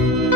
I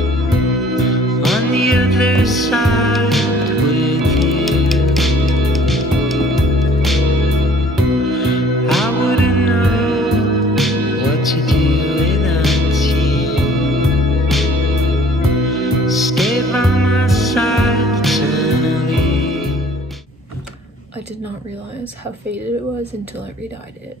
I did not realize how faded it was until I redyed it.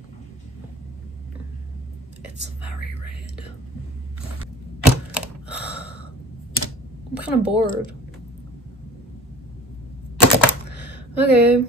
It's very red. I'm kind of bored. Okay.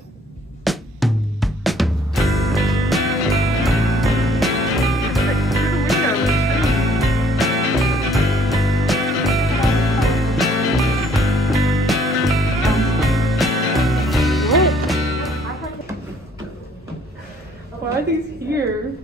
Why are these here?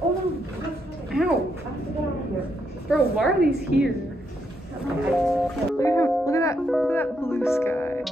Oh, ow. Bro, why are these here? Look at him. Look at that. Look at that blue sky.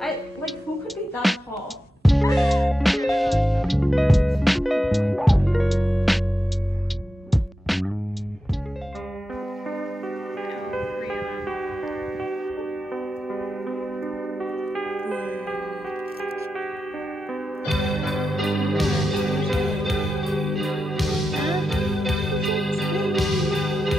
I like who could be that tall?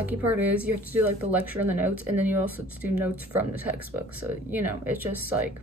Sucky part is you have to do like the lecture and the notes, and then you also have to do notes from the textbook. So, you know, it's just like,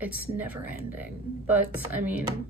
it's never ending. But, I mean,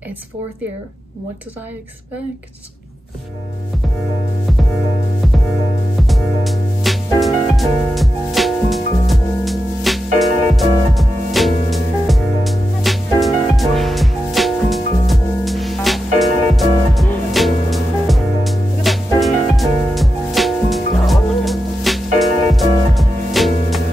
it's fourth year. What did I expect?